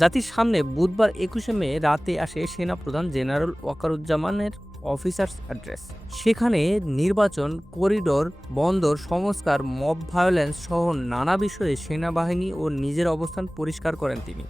জাতির সামনে বুধবার একুশে মে রাতে আসে সেনাপ্রধান জেনারেল ওয়াকারুজ্জামানের অফিসার্স অ্যাড্রেস। সেখানে নির্বাচন, করিডোর, বন্দর, সংস্কার, মব ভায়োলেন্স সহ নানা বিষয়ে সেনাবাহিনী ও নিজের অবস্থান পরিষ্কার করেন তিনি।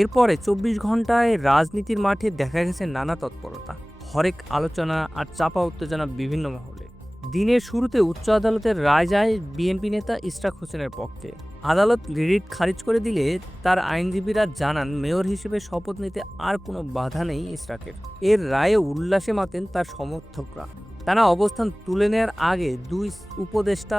এরপরে চব্বিশ ঘন্টায় রাজনীতির মাঠে দেখা গেছে নানা তৎপরতা, হরেক আলোচনা আর চাপা উত্তেজনা বিভিন্ন মহলে। দিনের শুরুতে উচ্চ আদালতের রায় যায় বিএনপি নেতা ইশরাক হোসেনের পক্ষে। আদালত রিট খারিজ করে দিলে তার আইনজীবীরা জানান মেয়র হিসেবে শপথ নিতে আর কোনো বাধা নেই ইসরাকের এর রায়ে উল্লাসে মাতেন তার সমর্থকরা। তারা অবস্থান তুলে নেওয়ার আগে দুই উপদেষ্টা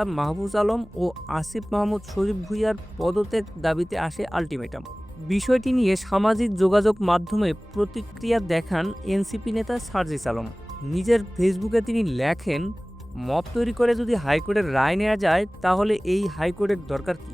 মাহবুজ আলম ও আসিফ মাহমুদ শরীফ ভুইয়ার পদত্যাগ দাবিতে আসে আলটিমেটাম। বিষয়টি নিয়ে সামাজিক যোগাযোগ মাধ্যমে প্রতিক্রিয়া দেখান এনসিপি নেতা সার্জিস আলম। নিজের ফেসবুকে তিনি লেখেন মব তৈরি করে যদি হাইকোর্টের রায় নেওয়া যায়, তাহলে এই হাইকোর্টের দরকার কি?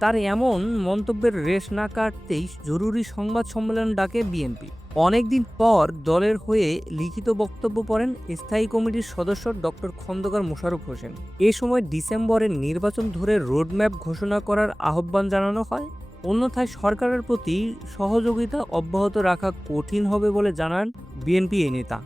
তার এমন মন্তব্যের রেশ না কাটতেই জরুরি সংবাদ সম্মেলন ডাকে বিএনপি। অনেকদিন পর দলের হয়ে লিখিত বক্তব্য পড়েন স্থায়ী কমিটির সদস্য ডক্টর খন্দকার মোশাররফ হোসেন। এ সময় ডিসেম্বরের নির্বাচন ধরে রোডম্যাপ ঘোষণা করার আহ্বান জানানো হয়। অন্যথায় সরকারের প্রতি সহযোগিতা অব্যাহত রাখা কঠিন হবে বলে জানান বিএনপি এই নেতা।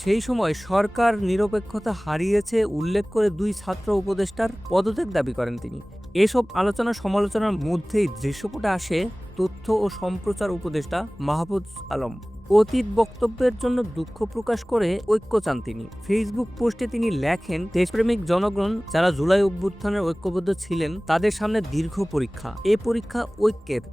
সেই সময় সরকার নিরপেক্ষতা হারিয়েছে উল্লেখ করে দুই ছাত্র উপদেষ্টার পদত্যাগ দাবি করেন তিনি। এসব আলোচনা সমালোচনার মধ্যেই দৃশ্যপটে আসে তথ্য ও সম্প্রচার উপদেষ্টা মাহফুজ আলম। অতীত বক্তব্যের জন্য দুঃখ প্রকাশ করে ঐক্য চান তিনি। ফেসবুক পোস্টে তিনি লেখেন, দেশপ্রেমিক জনগণ যারা জুলাই অভ্যুত্থানের ঐক্যবদ্ধ ছিলেন, তাদের সামনে দীর্ঘ পরীক্ষা। এ পরীক্ষা ঐক্যের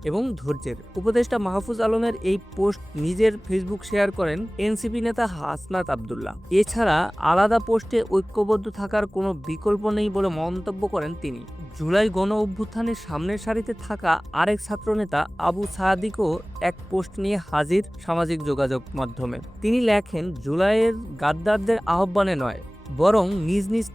এবং ধৈর্যের। উপদেষ্টা মাহফুজ আলমের এই পোস্ট নিজের ফেসবুক শেয়ার করেন এনসিপি নেতা হাসনাত আবদুল্লাহ। এছাড়া আলাদা পোস্টে ঐক্যবদ্ধ থাকার কোনো বিকল্প নেই বলে মন্তব্য করেন তিনি। জুলাই গণ অভ্যুত্থানের সামনের সারিতে থাকা আরেক ছাত্রনেতা আবু সাদিকও এক পোস্ট নিয়ে হাজির সামাজিক যোগাযোগ মাধ্যমে। তিনি লেখেন, জুলাইয়ের গাদ্দারদের আহ্বানে নয়, বরং নিজ নিজ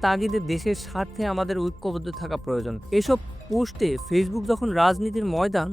তাগিদে দেশের স্বার্থে আমাদের ঐক্যবদ্ধ থাকা প্রয়োজন। এসব পোস্টে ফেসবুক যখন রাজনীতির ময়দান,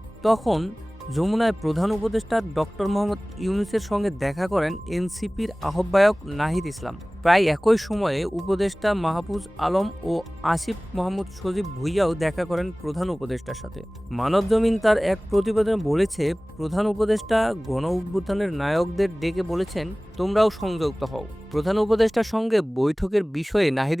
তখন যমুনায় প্রধান উপদেষ্টা ডক্টর মোহাম্মদ ইউনুসের সঙ্গে দেখা করেন এনসিপির আহ্বায়ক নাহিদ ইসলাম। প্রায় একই সময়ে উপদেষ্টা মাহফুজ আলম ও আসিফ মোহাম্মদ সজীব ভুইয়াও দেখা করেন প্রধান উপদেষ্টার সাথে। মানব জমিন তার এক প্রতিবেদনে বলেছে, প্রধান উপদেষ্টা গণ অভ্যুত্থানের নায়কদের ডেকে বলেছেন, তোমরাও সংযুক্ত হও। প্রধান উপদেষ্টার সঙ্গে বৈঠকের বিষয়ে নাহিদ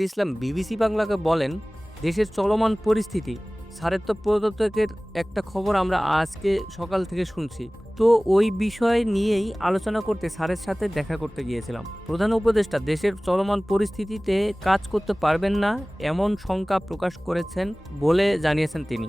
ইসলাম বিবিসি বাংলাকে বলেন, দেশের চলমান পরিস্থিতি স্যারের তো পদত্যাগের একটা খবর আমরা আজকে সকাল থেকে শুনছি। তো ওই বিষয় নিয়েই আলোচনা করতে স্যারের সাথে দেখা করতে গিয়েছিলাম। প্রধান উপদেষ্টা, দেশের চলমান পরিস্থিতিতে কাজ করতে পারবেন না, এমন শঙ্কা প্রকাশ করেছেন বলে জানিয়েছেন তিনি।